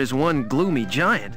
is one gloomy giant.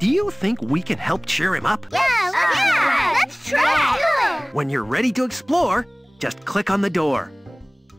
Do you think we can help cheer him up? Yeah, let's, yeah, let's try. When you're ready to explore, just click on the door.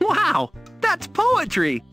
Wow, that's poetry!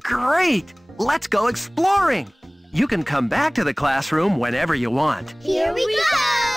Great! Let's go exploring! You can come back to the classroom whenever you want. Here we go!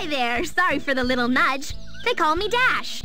Hi there. Sorry for the little nudge. They call me Dash.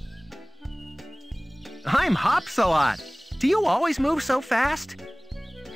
I'm Hopsalot. Do you always move so fast?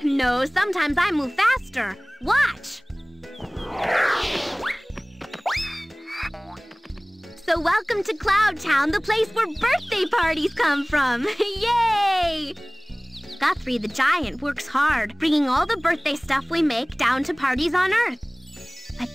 No, sometimes I move faster. Watch. So welcome to Cloud Town, the place where birthday parties come from. Yay! Guthrie the Giant works hard, bringing all the birthday stuff we make down to parties on Earth. But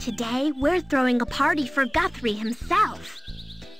today we're throwing a party for Guthrie himself.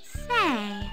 Say,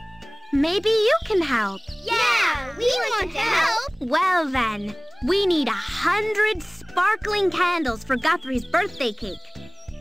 maybe you can help. Yeah, we want to help. Well then, we need a hundred sparkling candles for Guthrie's birthday cake.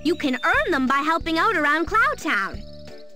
You can earn them by helping out around Cloud Town.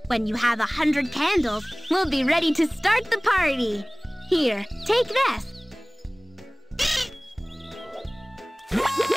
When you have a hundred candles, we'll be ready to start the party. Here, take this.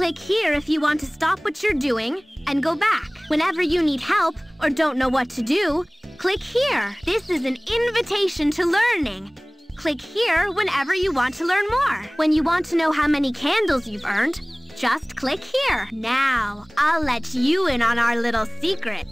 Click here if you want to stop what you're doing and go back. Whenever you need help or don't know what to do, click here. This is an invitation to learning. Click here whenever you want to learn more. When you want to know how many candles you've earned, just click here. Now, I'll let you in on our little secret.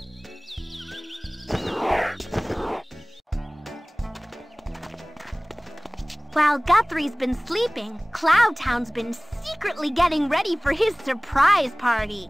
While Guthrie's been sleeping, Cloud Town's been secretly getting ready for his surprise party.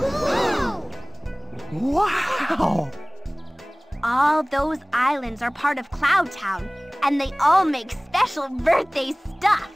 Whoa! Wow! All those islands are part of Cloud Town, and they all make special birthday stuff.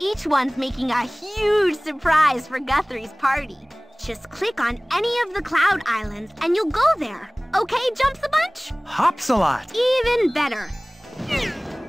Each one's making a huge surprise for Guthrie's party. Just click on any of the Cloud Islands and you'll go there. Okay, Jumps a Bunch? Hopsalot. Even better.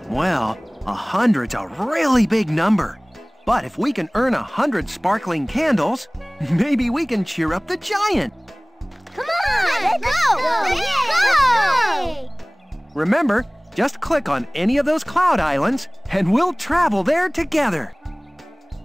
Well, a hundred's a really big number. But if we can earn a hundred sparkling candles, maybe we can cheer up the giant. Come on, let's go! Let's go! Remember, just click on any of those cloud islands and we'll travel there together.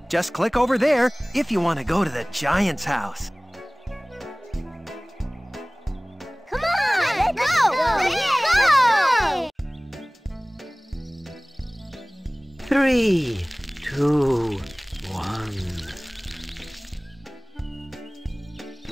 Just click over there if you want to go to the giant's house. Come on, let's go! Let's go! Three, two, one.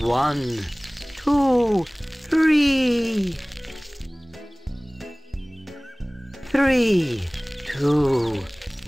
One, two, three. Three, two,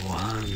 one.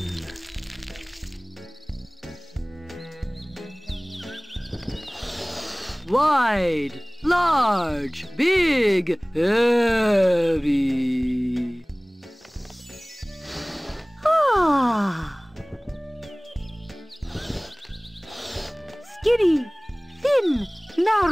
Wide, large, big, heavy.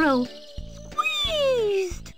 Narrow, squeezed.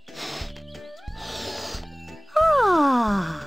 Ah.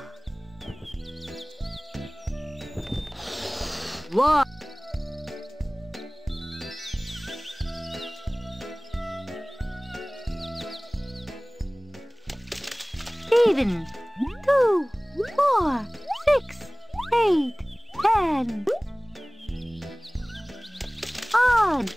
What? Even. Two, four, six, eight, ten. Odd.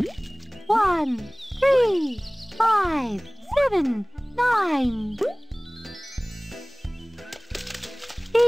One, three, five, seven, nine.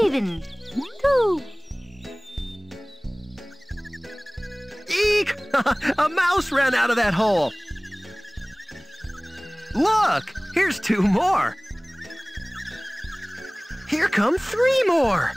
Even. Two. Eek! a mouse ran out of that hole. Look, here's two more. Here come three more.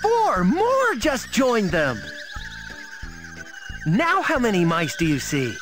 Four more just joined them. Now how many mice do you see?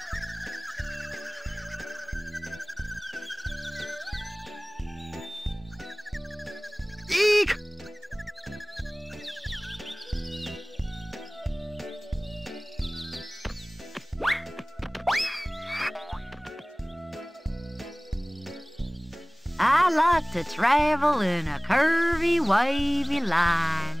Like to travel in a curvy, wavy line.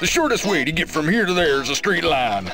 The shortest way to get from here to there is a straight line.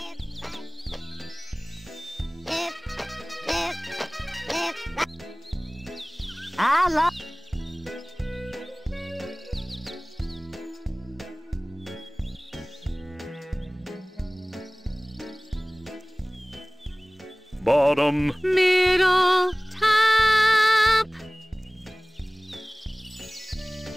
I like Bottom. Middle, top.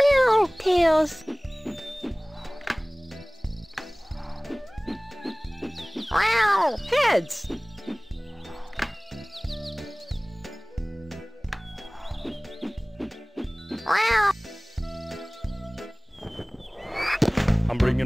Meow, tails. Wow, heads.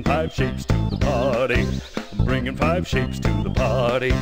Five shapes to the party. I'm bringing five shapes to the party.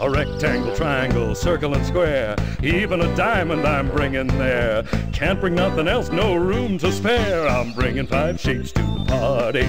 A rectangle, triangle, circle, and square. Even a diamond I'm bringing there. Can't bring nothing else, no room to spare. I'm bringing five shapes to the party.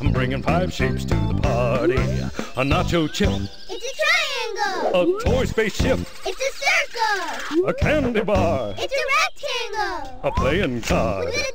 I'm bringing five shapes to the party. A nacho chip, It's a triangle. a toy spaceship, It's a circle. a candy bar, It's a rectangle. a playing card. With a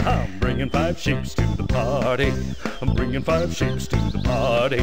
I'm bringing five shapes to the party. I'm bringing five shapes to the party.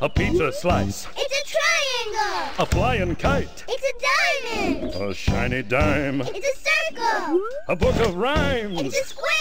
A pizza slice, It's a triangle. a flying kite, It's a diamond. a shiny dime, It's a circle. a book of rhymes. It's a square.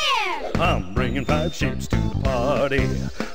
I'm bringing five shapes to the party.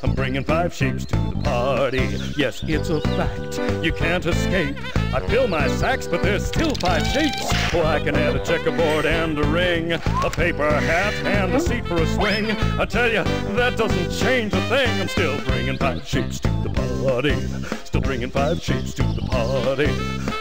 I'm bringing five shapes to the party. Yes, it's a fact. You can't escape. I fill my sacks, but there's still five shapes. Oh, I can add a checkerboard and a ring, a paper hat and a seat for a swing. I tell you, that doesn't change a thing. I'm still bringing five shapes to the party. Still bringing five shapes to the party.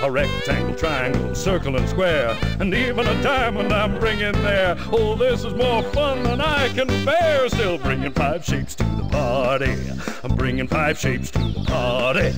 A rectangle, triangle, circle, and square, and even a diamond I'm bringing there. Oh, this is more fun than I can bear. Still bringing five shapes to the party. I'm bringing five shapes to the party.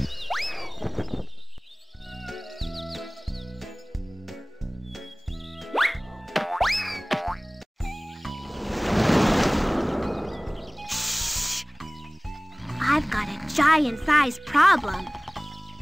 I've got a giant-sized problem.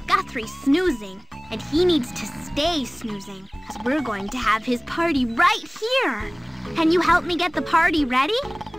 Guthrie's snoozing, and he needs to stay snoozing, because we're going to have his party right here. Can you help me get the party ready?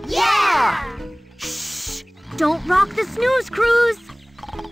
Yeah. Shh! Don't rock the snooze cruise.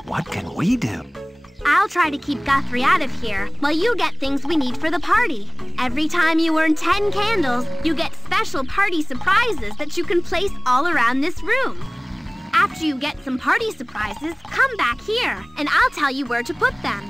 What can we do? I'll try to keep Guthrie out of here while you get things we need for the party. Every time you earn 10 candles, you get special party surprises that you can place all around this room. After you get some party surprises, come back here and I'll tell you where to put them.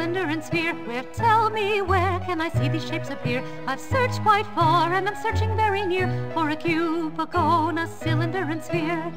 Cylinder, and sphere. Where tell me where can I see these shapes appear? I've searched quite far and I'm searching very near for a cube, a cone, a cylinder, and sphere.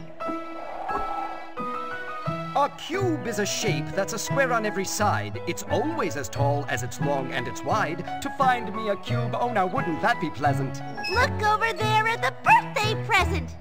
A cube is a shape that's a square on every side. It's always as tall as it's long and it's wide. To find me a cube, oh now wouldn't that be pleasant? Look over there at the birthday present.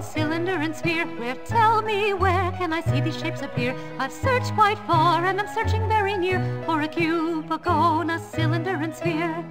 Cone, cylinder, and sphere. Where tell me where can I see these shapes appear? I've searched quite far and I'm searching very near for a cube, a cone, a cylinder, and sphere.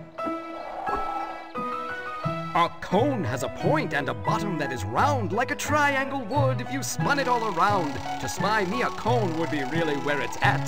A cone has a point and a bottom that is round, like a triangle would if you spun it all around. To spy me a cone would be really where it's at.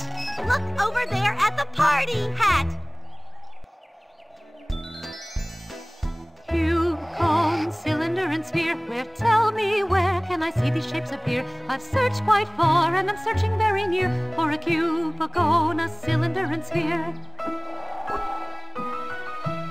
Look over there at the party hat. Cylinder, and sphere. Where tell me where can I see these shapes appear? I've searched quite far and I'm searching very near for a cube, a cone, a cylinder, and sphere.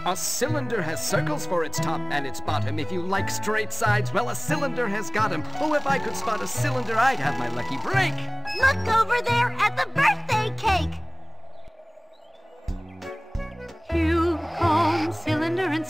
A cylinder has circles for its top and its bottom. If you like straight sides, well, a cylinder has got 'em. Oh, if I could spot a cylinder, I'd have my lucky break. Look over there at the birthday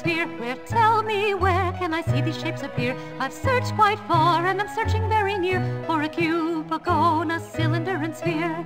sphere. Where, tell me, where can I see these shapes appear? I've searched quite far and I'm searching very near for a cube, a cone, a cylinder and sphere.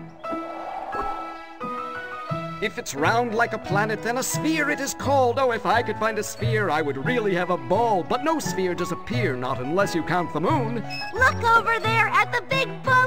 If it's round like a planet, then a sphere it is called. Oh, if I could find a sphere, I would really have a ball. But no sphere does appear, not unless you count the moon. Look over there at the big balloon!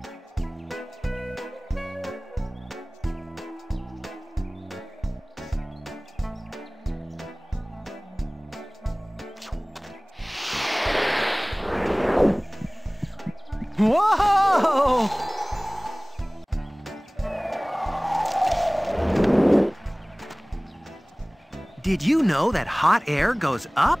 Did you know that hot air goes up?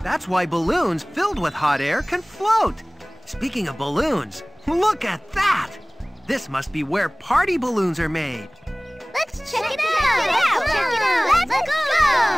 That's why balloons filled with hot air can float. Speaking of balloons, look at that! This must be where party balloons are made. Let's check, it out! Check it out! Let's, go!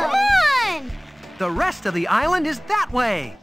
Come on! The rest of the island is that way.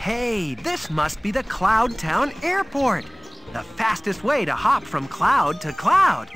Hey, this must be the Cloud Town Airport. The fastest way to hop from cloud to cloud.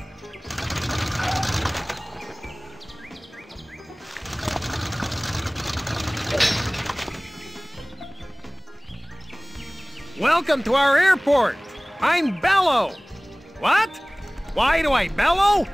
Welcome to our airport. I'm Bello. What? Why do I bellow?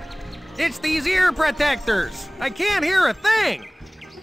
It's these ear protectors. I can't hear a thing.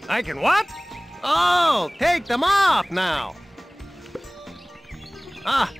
I can what? Oh, take them off now. Ah,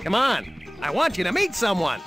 come on. I want you to meet someone.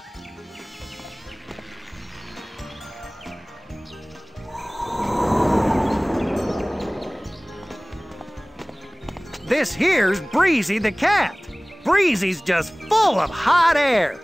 This here's Breezy the cat. Breezy's just full of hot air.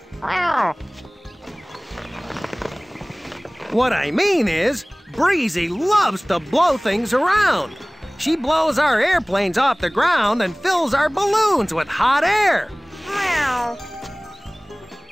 What I mean is, Breezy loves to blow things around. She blows our airplanes off the ground and fills our balloons with hot air.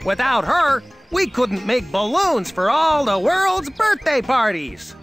Without her, we couldn't make balloons for all the world's birthday parties.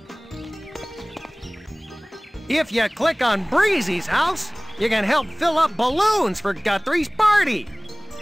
If you click on Breezy's house, you can help fill up balloons for Guthrie's party.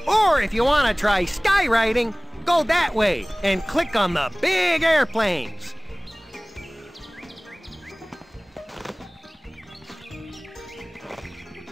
Or if you want to try skywriting, go that way and click on the big airplanes.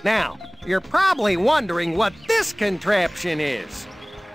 Now, you're probably wondering what this contraption is.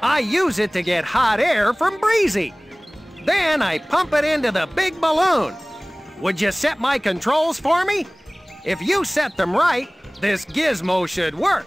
I use it to get hot air from Breezy. Then I pump it into the big balloon. Would you set my controls for me? If you set them right, this gizmo should work.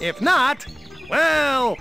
If not, well...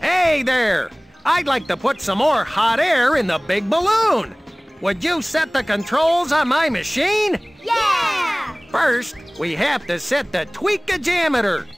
Hey there! I'd like to put some more hot air in the big balloon. Would you set the controls on my machine? Yeah! First, we have to set the tweak-a-jameter.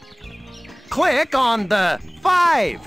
Click on the 5.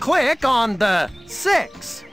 Click on the 6.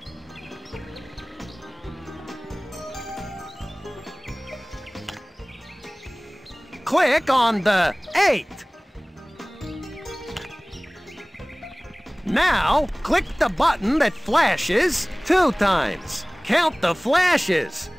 Click on the 8. Now, click the button that flashes two times. Count the flashes.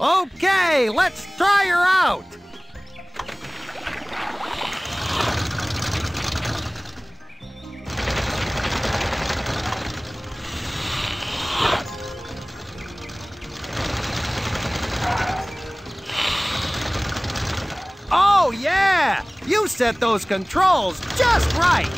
Okay, let's try her out. Set those controls just right!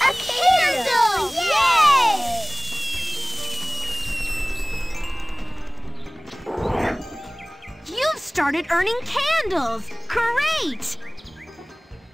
A candle! Yay! You've started earning candles! Great!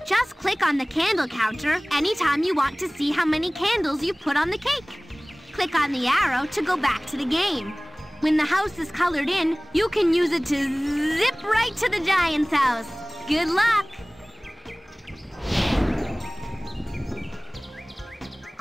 Just click on the candle counter anytime you want to see how many candles you put on the cake. Click on the arrow to go back to the game. When the house is colored in, you can use it to zip right to the giant's house. Good luck!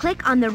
click on the